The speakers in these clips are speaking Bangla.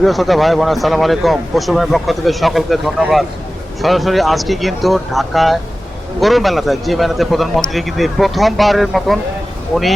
প্রিয় শ্রোতা ভাই বোন, আসসালামু আলাইকুম। পশুমের পক্ষ থেকে সকলকে ধন্যবাদ। সরাসরি আজকে কিন্তু ঢাকায় গরু মেলাতে, যে মেলাতে প্রধানমন্ত্রী কিন্তু প্রথমবারের মতন উনি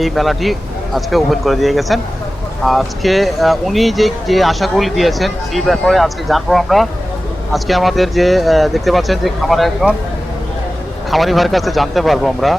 এই মেলাটি আজকে ওপেন করে দিয়ে গেছেন। আজকে উনি যে যে আশাগুলি দিয়েছেন, সেই ব্যাপারে আজকে জানব আমরা। আজকে আমাদের যে দেখতে পাচ্ছেন যে খামার একজন খামারি ভাইয়ের কাছে জানতে পারব আমরা।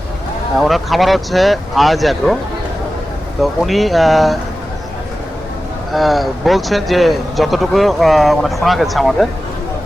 ওনার খামার হচ্ছে আজ অ্যাগ্রো তো উনি বলছেন যে যতটুকু ওনার শোনা গেছে আমাদের,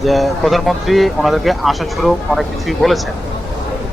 যে প্রধানমন্ত্রী ওনাদেরকে আশা শুরু অনেক কিছুই বলেছেন।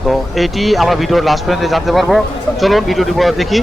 তো এইটি আমরা ভিডিওর লাস্ট পর্যন্ত জানতে পারব। চলুন ভিডিওটি পরে দেখি।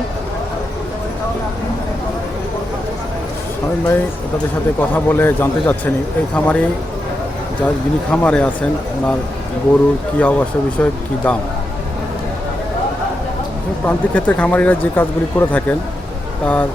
শামীম ভাই তাদের সাথে কথা বলে জানতে চাচ্ছেন, এই খামারে যা যিনি খামারে আছেন, ওনার গরুর কী অবশ্য বিষয় কী দাম? প্রান্তিক ক্ষেত্রে খামারিরা যে কাজগুলি করে থাকেন, তার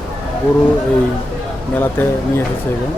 গরু এই মেলাতে নিয়ে এসেছে এবং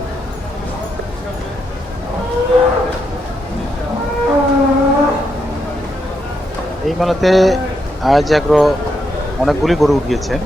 এই মেলাতে আজ অ্যাগ্রো অনেকগুলি গরু উঠিয়েছেন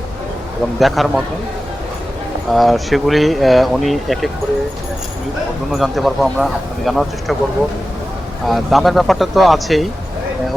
এবং দেখার মতন আর সেগুলি উনি এক এক করে ওজনও জানতে পারব আমরা জানার চেষ্টা করব। আর দামের ব্যাপারটা তো আছেই।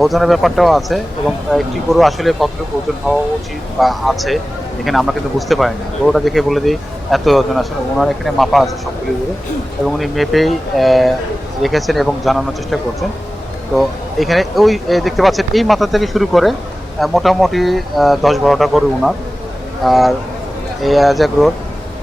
ওজনের ব্যাপারটাও আছে এবং একটি গরু আসলে কতটুকু ওজন হওয়া উচিত বা আছে, এখানে আমরা কিন্তু বুঝতে পারি না। গরুটা দেখে বলে দিই, এত ওজন আসলে ওনার এখানে মাপা আছে সবগুলি গরু এবং উনি মেপেই রেখেছেন এবং জানানোর চেষ্টা করছেন। তো এখানে ওই দেখতে পাচ্ছেন, এই মাথা থেকে শুরু করে মোটামুটি দশ বারোটা গরু ওনার আর এই অ্যাজাগ্রোর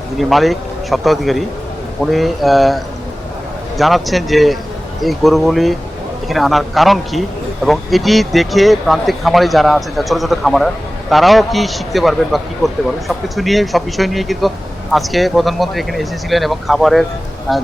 যিনি মালিক, স্বত্বাধিকারী, উনি জানাচ্ছেন যে এই গরুগুলি এখানে আনার কারণ কি এবং এটি দেখে প্রান্তিক খামারি যারা আছে যারা ছোটো ছোটো খামার তারাও কি শিখতে পারবেন বা কি করতে পারবেন? সব কিছু নিয়ে, সব বিষয় নিয়ে কিন্তু আজকে প্রধানমন্ত্রী এখানে এসেছিলেন এবং খাবারের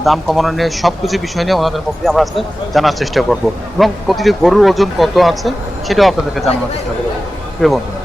দাম কমানো নিয়ে সব কিছু বিষয় নিয়ে ওনাদের মধ্যে আমরা আজকে জানার চেষ্টা করব। এবং প্রতিটি গরুর ওজন কত আছে, সেটাও আপনাদেরকে জানানোর চেষ্টা করব। প্রিয় বন্ধুরা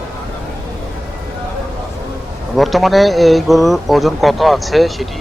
বর্তমানে এই গরুর ওজন কত আছে সেটি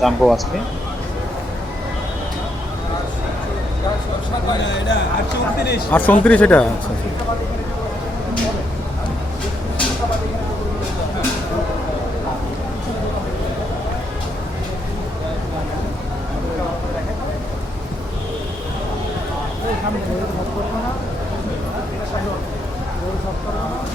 জানব আজকে। আটশো উনত্রিশ এটা আচ্ছা।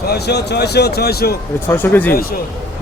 ছয়শো ছয়শো ছয়শো। ছয়শো কেজি?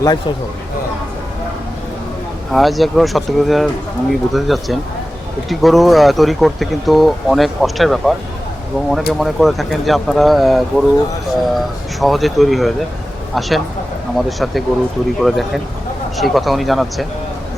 লাইভ ছয়শো। আজ একবার সত্যিকার উনি বোঝাতে যাচ্ছেন একটি গরু তৈরি করতে কিন্তু অনেক কষ্টের ব্যাপার এবং অনেকে মনে করে থাকেন যে আপনারা গরু সহজে তৈরি হয়ে যায়। আসেন আমাদের সাথে গরু তৈরি করে দেখেন। সেই কথা উনি জানাচ্ছেন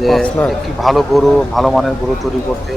যে একটি ভালো গরু ভালো মানের গরু তৈরি করতে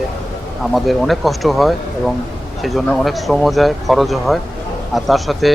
আমাদের অনেক কষ্ট হয় এবং সেই জন্য অনেক শ্রমও যায় খরচও হয়। আর তার সাথে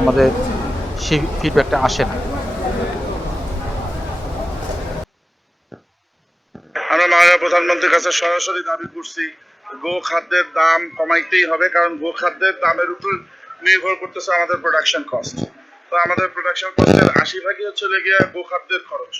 আমাদের সেই ফিডব্যাকটা আসে না আমরা মাননীয় প্রধানমন্ত্রীর কাছে সরাসরি দাবি করছি গো খাদ্যের দাম কমাইতেই হবে, কারণ গো খাদ্যের দামের উপর নির্ভর করতেছে আমাদের প্রোডাকশন কস্ট তো আমাদের প্রোডাকশন কস্টের আশি ভাগই হচ্ছে লেগে গো খাদ্যের খরচ।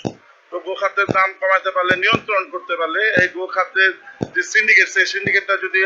তো গো খাদ্যের দাম কমাতে পারলে, নিয়ন্ত্রণ করতে পারলে এই গো খাদ্যের যে সিন্ডিকেট সেই সিন্ডিকেটটা যদি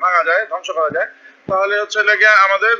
ভাঙা যায়, ধ্বংস করা যায়, তাহলে হচ্ছে লেগে আমাদের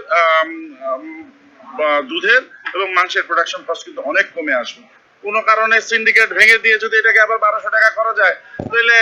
দুধের এবং মাংসের প্রোডাকশন কস্ট কিন্তু অনেক কমে আসবে। কোনো কারণে সিন্ডিকেট ভেঙে দিয়ে যদি এটাকে আবার বারোশো টাকা করা যায় তাহলে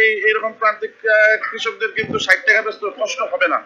এই এরকম প্রান্তিক কৃষকদের কিন্তু ষাট টাকা বেচতে কষ্ট হবে না।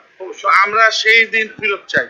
আমরা সেই দিন ফেরত চাই।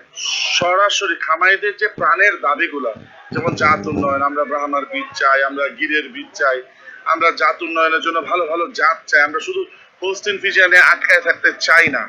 সরাসরি খামারিদের যে প্রাণের দাবিগুলো, যেমন জাত উন্নয়ন, আমরা ব্রাহ্মার বীজ চাই, আমরা গিরের বীজ চাই, আমরা জাত উন্নয়নের জন্য ভালো ভালো জাত চাই, আমরা শুধু হোস্টিন ফিজিয়ানে আটকায় থাকতে চাই না।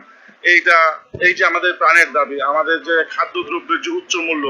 এইটা, এই যে আমাদের প্রাণের দাবি, আমাদের যে খাদ্য দ্রব্যের যে উচ্চ মূল্য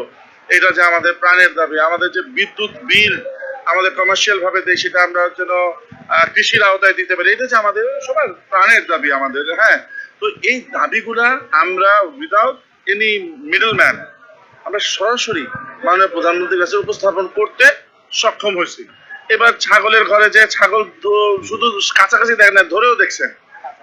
এটা যে আমাদের প্রাণের দাবি আমাদের যে বিদ্যুৎ বিল আমাদের কমার্শিয়াল ভাবে দেয় সেটা আমরা যেন কৃষির আওতায় দিতে পারি এটা যে আমাদের সবার প্রাণের দাবি আমাদের হ্যাঁ? তো এই দাবিগুলা আমরা উইদাউট এনি মিডল ম্যান আমরা সরাসরি মাননীয় প্রধানমন্ত্রীর কাছে উপস্থাপন করতে সক্ষম হয়েছি। এবার ছাগলের ঘরে যে ছাগল শুধু কাছাকাছি দেখেন না ধরেও দেখছেন।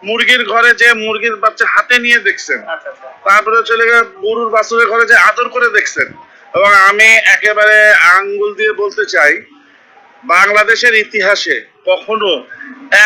মুরগির ঘরে যে মুরগির বাচ্চা হাতে নিয়ে দেখছেন। তারপরে চলে গেলে গরুর বাছুরের ঘরে যে আদর করে দেখছেন। এবং আমি একেবারে আঙ্গুল দিয়ে বলতে চাই বাংলাদেশের ইতিহাসে কখনো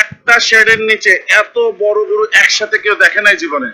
একটা শেডের নিচে এত বড় বড় একসাথে কেউ দেখে নাই জীবনে?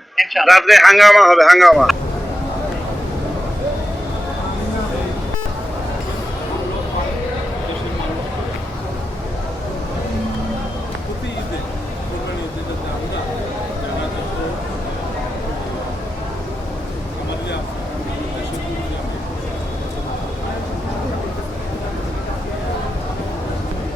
রাত্রে হাঙ্গামা হবে হাঙ্গামা।